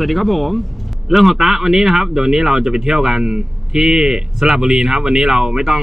สวัสดีครับผม เรื่องของตะวันนี้นะครับเดี๋ยววันนี้เราจะไปเที่ยวกันที่สระบุรีนะครับ วันนี้เราไม่ต้อง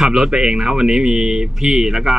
ขับรถไปเองนะครับ วันนี้มีพี่แล้วก็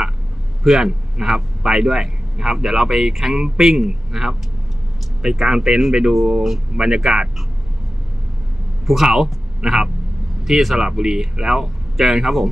เพื่อนนะครับ ไปด้วยนะครับ เดี๋ยวเราไปแคมปิ้งนะครับ ไปกางเต็นท์ไปดูบรรยากาศภูเขานะครับ ที่สระบุรีแล้วเจอกันครับผม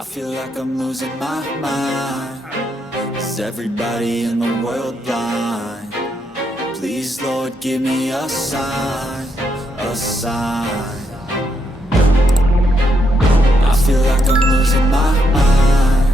I feel like I'm losing my mind. Is everybody in the world blind? Please, Lord, give me a sign, a sign. I feel like I'm losing my mind.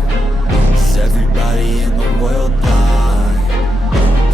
Is everybody in the world blind?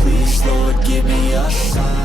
Please, Lord, give me a sign.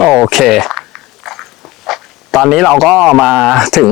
โอเค ตอนนี้เราก็มาถึง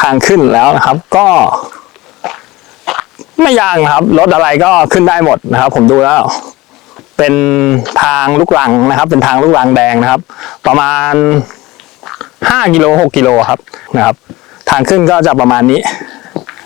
ทางขึ้นแล้วนะครับ ก็ ไม่ยากนะครับ รถอะไรก็ขึ้นได้หมดนะครับ ผมดูแล้ว เป็นทางลูกรังนะครับ เป็นทางลูกรังแดงนะครับ ประมาณห้ากิโลหกกิโลครับนะครับ ทางขึ้นก็จะประมาณนี้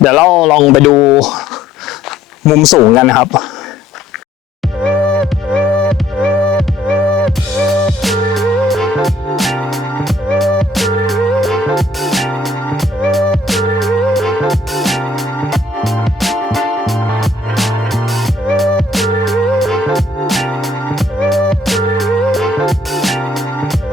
เดี๋ยวเราลองไปดูมุมสูงกันนะครับ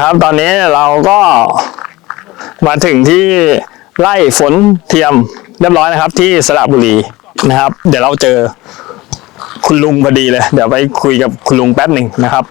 คครับ ตอนนี้เราก็มาถึงที่ไร่ฝนเทียมเรียบร้อยนะครับ ที่สระบุรีนะครับ เดี๋ยวเราเจอคุณลุงพอดีเลย เดี๋ยวไปคุยกับคุณลุงแป๊บหนึ่งนะครับ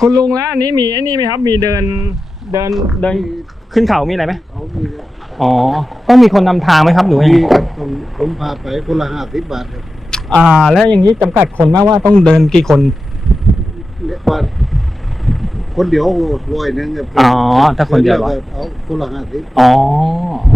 คุณลุงแล้วอันนี้มีไอ้นี่ไหมครับ มีเดินเดินเดินขึ้นเขามีอะไรไหมเขามีอ๋อ ต้องมีคนนำทางไหมครับหรือว่ามียังไงครับผมผมพาไปคนละห้าสิบบาทครับ อ่า แล้วอย่างนี้จำกัดคนไหมว่าต้องเดินกี่คน เรียกว่าคนเดียวร้อยหนึงครับอ๋อถ้าคนเดียวร้อย เอาคนละห้าสิบอ๋อ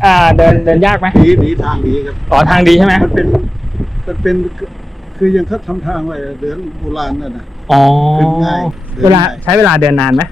อ่า เดินเดินยากไหมดีดีทางดีครับ อ๋อทางดีใช่ไหมมันเป็นมันเป็นคือยังเขาทำทางไว้เดินโบราณนั่นนะอ๋อขึ้นง่ายเดินเวลาง่ายใช้เวลาเดินนานไหม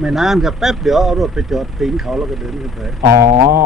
ไม่นานครับแป๊บเดี๋ยวเอารถไปจอดตีนเขาแล้วก็เดินขึ้นไป อ๋อ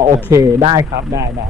โอเคได้ครับได้ได้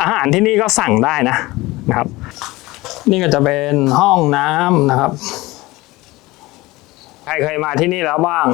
อาหารที่นี่ก็สั่งได้นะนะครับ นี่ก็จะเป็นห้องน้ำนะครับใค รเคยมาที่นี่แล้วบ้าง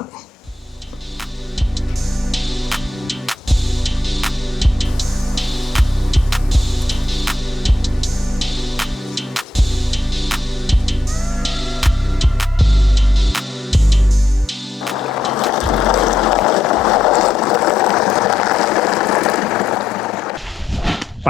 ไป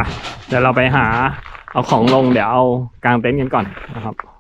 เดี๋ยวเราไปหาเอาของลงเดี๋ยวเอากางเต็นท์กันก่อนนะครับ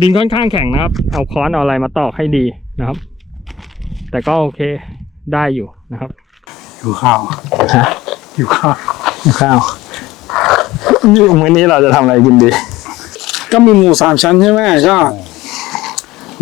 ดินค่อนข้างแข็งนะครับ เอาค้อนเอาอะไรมาตอกให้ดีนะครับ แต่ก็โอเคได้อยู่นะครับอยู่ข้าวฮะอยู่ข้าวข้าวนี่มื้อนี้เราจะทำอะไรกินดี ก็มีหมูสามชั้นใช่ไหมก็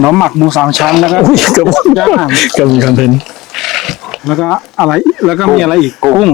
หน้ำหมักหมูสามชั้นแล้วก็อุ้ยเกับย่างเกับมีคอนเทนต์แล้วก็อะไรแล้วก็มีอะไรอีกกุ้ง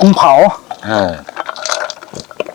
กุ้งเผาอ่า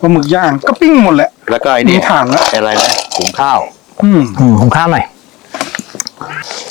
ปลาหมึกย่างก็ปิ้งหมดแหละ แล้วก็ไอ้มีนี่ถ่านแล้วอะไรนะหุงข้าว อืมอืมผมข้าวหน่อย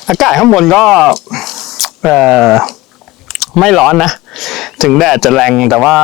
อากาศข้างบนก็เอ่อไม่ร้อนนะ ถึงแดดจะแรงแต่ว่า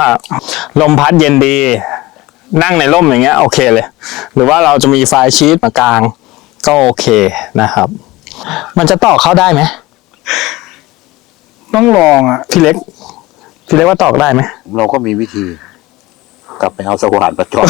ลมพัดเย็นดี นั่งในร่มอย่างเงี้ยโอเคเลย หรือว่าเราจะมีไฟชีตมากลาง ก็โอเคนะครับ มันจะต่อเข้าได้ไหมต้องลองอะพี่เล็ก พี่เล็กว่าตอกได้ไหมเราก็มีวิธีก ลับไปเอาสว่านประจอบ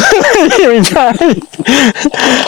ไม่ใช่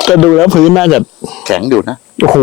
แต่ดูแล้วพื้นน่าจะแข็งอยู่นะ โอ้โห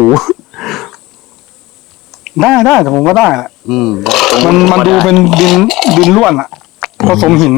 ได้ได้แต่ผมก็ได้อะอืมมันมันดูเป็นดินดินล้วนอะผสมหิน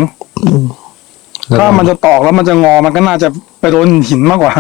ถ้ามันจะตอกแล้วมันจะงอมันก็น่าจะไปโดนหินมากกว่า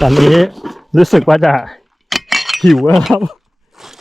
ตอนนี้รู้สึกว่าจะหิวแล้วครับ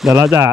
เดี๋ยวเราจะ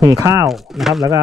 หุงข้าวนะครับ แล้วก็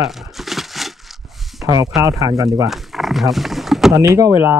ทำกับข้าวทานก่อนดีกว่านะครับ ตอนนี้ก็เวลา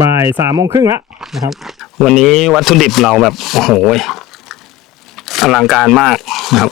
บ่ายสามโมงครึ่งแล้วนะครับ วันนี้วัตถุดิบเราแบบโอ้โหอลังการมากนะครับ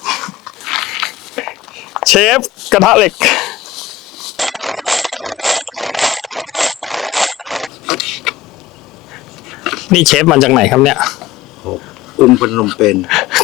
เชฟกระทะเหล็ก นี่เชฟมาจากไหนครับเนี่ย อุ้มพนมเป็น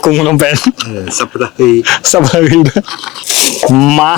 กรุงพนมเปญเออสัปดาห์สบายดีด้วยมา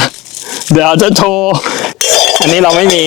เดี๋ยวจะโชว์อันนี้เราไม่มี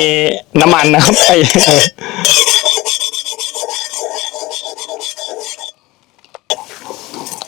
น้ำมันนะครับไอเออ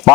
ไป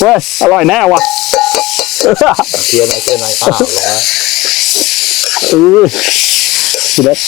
เว้ยอร่อยแน่ว่ะ เทียนไอ้เทียนไอ้ข้าวแล้วอือพี่เล็ก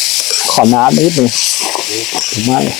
ขอน้ำนิดหนึงถึงมากเลย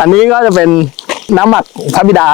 อันนี้ก็จะเป็นน้ำหมักพระบิดา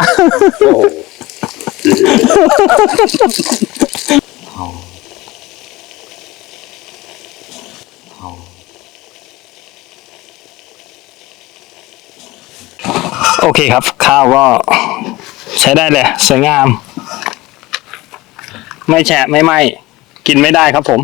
โอเคครับ ข้าวก็ ใช้ได้เลย สวยงาม ไม่แฉะไม่ไหมกินไม่ได้ครับผม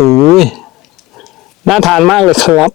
อุ้ยน่าทานมากเลยครับ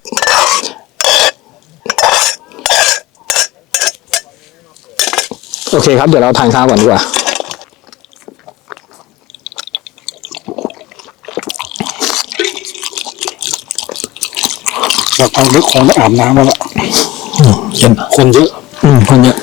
โอเคครับ เดี๋ยวเราทานข้าวก่อนดีกว่าแบบเอาลึกของได้อาบน้ำแล้วล่ะเย็นคนเยอะ อืม คนเยอะ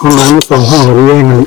ห้องน้ำนี่สองห้องเรื่องมัน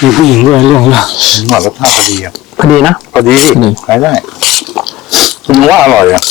มีผู้หญิงด้วยเรื่องละหมดรสชาติพอดีอะพอดีนะพอดีนี่ขายได้คุณว่าอร่อยอะ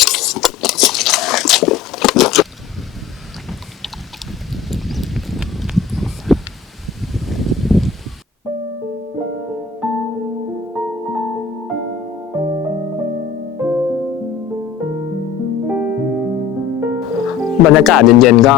บรรยากาศเย็นๆก็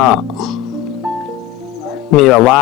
มีแบบว่า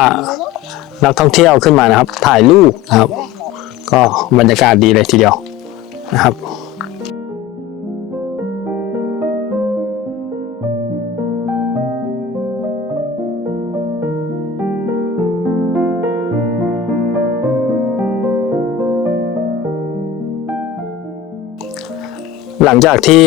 นักท่องเที่ยวขึ้นมานะครับ ถ่ายรูปนะครับ ก็บรรยากาศดีเลยทีเดียวนะครับหลังจากที่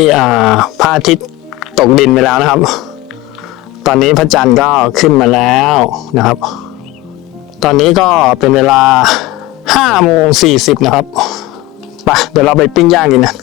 พระอาทิตย์ตกดินไปแล้วนะครับ ตอนนี้พระจันทร์ก็ขึ้นมาแล้วนะครับ ตอนนี้ก็เป็นเวลาห้าโมงสี่สิบนะครับไปเดี๋ยวเราไปปิ้งย่างกันนะ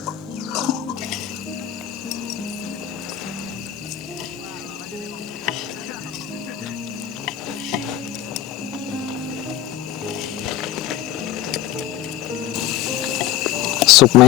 สุกไหม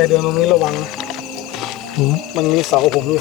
รเดินตรงนี้ระวังนะมันมีเสาผมอยู่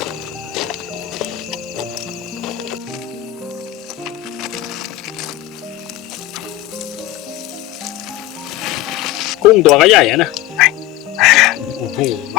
กุ้งตัวก็ใหญ่อะนะอั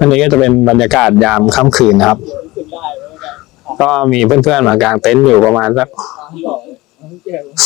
อันนี้ก็จะเป็นบรรยากาศยามค่ำคืนนะครับ ก็มีเพื่อนๆมากางเต็นท์อยู่ประมาณสัก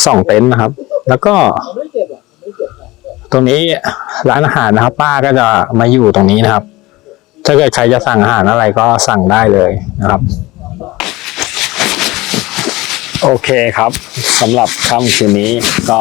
สองเต็นท์นะครับ แล้วก็ ตรงนี้ร้านอาหารนะครับ ป้าก็จะมาอยู่ตรงนี้นะครับ ถ้าเกิดใครจะสั่งอาหารอะไรก็สั่งได้เลยนะครับ โอเคครับสำหรับค่ำคืนนี้ก็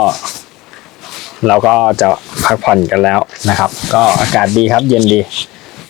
เราก็จะพักผ่อนกันแล้วนะครับ ก็อากาศดีครับเย็นดี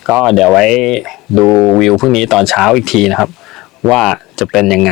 ก็เดี๋ยวไว้ดูวิวพรุ่งนี้ตอนเช้าอีกทีนะครับ ว่าจะเป็นยังไง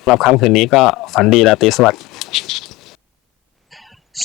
สำหรับค่ำคืนนี้ก็ฝันดีราตรีสวัสดิ์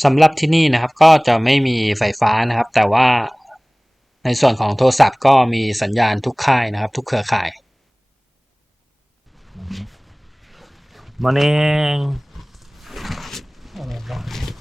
สำหรับที่นี่นะครับก็จะไม่มีไฟฟ้านะครับ แต่ว่าในส่วนของโทรศัพท์ก็มีสัญญาณทุกค่ายนะครับ ทุกเครือข่าย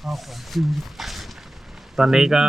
มองจริงตอนนี้ก็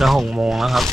จะหกโมงแล้วครับ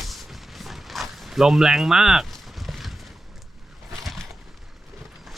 ลมแรงมาก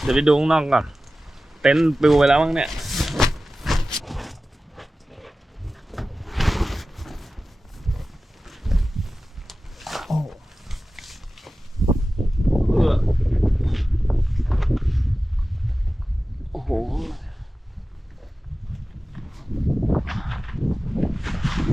เดี๋ยวไปดูข้างนอกก่อน เต็นท์ปลิวไปแล้วมั้งเนี่ย เออโอ้โห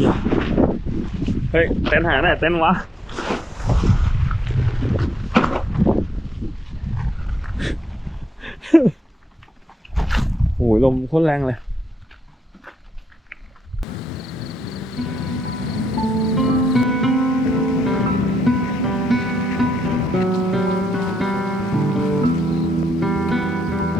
อย่าเฮ้ยเต้นหาไหนเต้นวะโอ้ยลมโคตรแรงเลย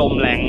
ลมแรง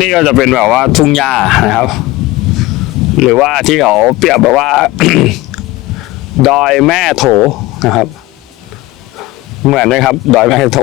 นี่ก็จะเป็นแบบว่าทุ่งหญ้านะครับ หรือว่าที่เขาเปรียบแบบว่า ดอยแม่โถนะครับ เหมือนไหมครับ ดอยแม่โถ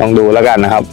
ลองดูแล้วกันนะครับ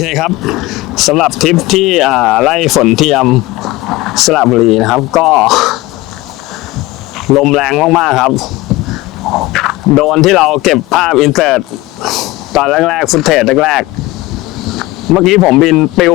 เคครับสำหรับทริปที่ไล่ฝนเทียมสระบุรีนะครับ ก็ ลมแรงมากๆครับ โดนที่เราเก็บภาพอินเสิร์ตตอนแรกๆฟุตเทจแรกๆ เมื่อกี้ผมบินปิว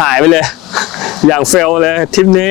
หายไปเลย อย่างเฟลเลยทริปนี้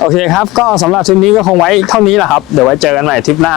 โอเคครับ ก็สำหรับทริปนี้ก็คงไว้เท่านี้แหละครับ เดี๋ยวไว้เจอกันใหม่ทริปหน้า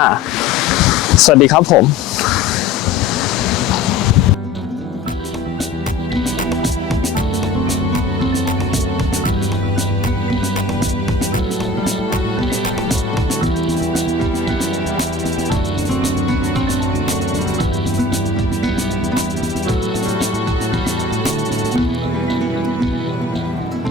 สวัสดีครับผม